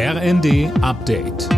RND Update.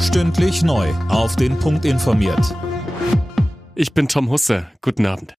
Stündlich neu. Auf den Punkt informiert. Ich bin Tom Husse. Guten Abend.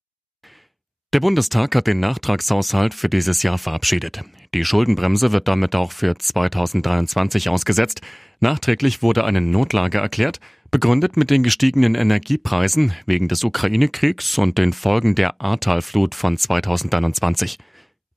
Der Bundestag hat den Nachtragshaushalt für dieses Jahr verabschiedet. Die Schuldenbremse wird damit auch für 2023 ausgesetzt. Nachträglich wurde eine Notlage erklärt, begründet mit den gestiegenen Energiepreisen wegen des Ukraine-Kriegs und den Folgen der Ahrtalflut von 2021.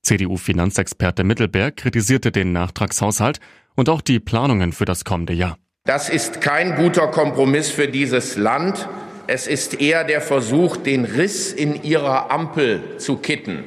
CDU-Finanzexperte Mittelberg kritisierte den Nachtragshaushalt und auch die Planungen für das kommende Jahr. Das ist kein guter Kompromiss für dieses Land. Es ist eher der Versuch, den Riss in ihrer Ampel zu kitten.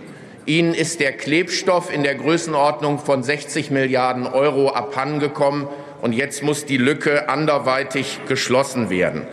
Ihnen ist der Klebstoff in der Größenordnung von 60 Milliarden Euro abhandengekommen, und jetzt muss die Lücke anderweitig geschlossen werden.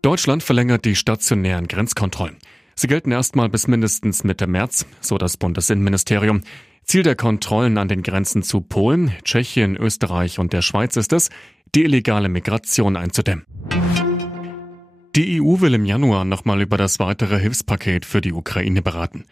Deutschland verlängert die stationären Grenzkontrollen. Sie gelten erstmal bis mindestens Mitte März, so das Bundesinnenministerium. Ziel der Kontrollen an den Grenzen zu Polen, Tschechien, Österreich und der Schweiz ist es, die illegale Migration einzudämmen. Die EU will im Januar nochmal über das weitere Hilfspaket für die Ukraine beraten.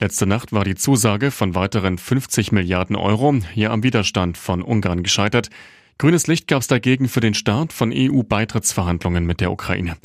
Letzte Nacht war die Zusage von weiteren 50 Milliarden Euro hier am Widerstand von Ungarn gescheitert. Grünes Licht gab es dagegen für den Start von EU-Beitrittsverhandlungen mit der Ukraine.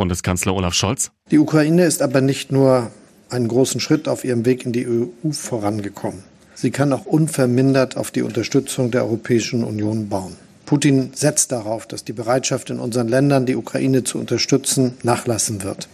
Bundeskanzler Olaf Scholz. Die Ukraine ist aber nicht nur einen großen Schritt auf ihrem Weg in die EU vorangekommen. Sie kann auch unvermindert auf die Unterstützung der Europäischen Union bauen. Putin setzt darauf, dass die Bereitschaft in unseren Ländern, die Ukraine zu unterstützen, nachlassen wird.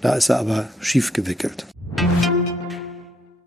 Da ist er aber schief gewickelt.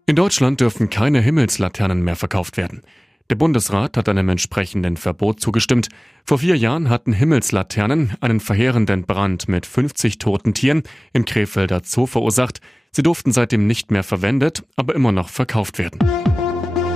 In Deutschland dürfen keine Himmelslaternen mehr verkauft werden. Der Bundesrat hat einem entsprechenden Verbot zugestimmt. Vor vier Jahren hatten Himmelslaternen einen verheerenden Brand mit 50 toten Tieren im Krefelder Zoo verursacht. Sie durften seitdem nicht mehr verwendet, aber immer noch verkauft werden.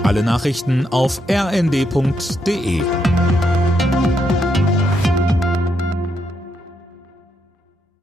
Alle Nachrichten auf rnd.de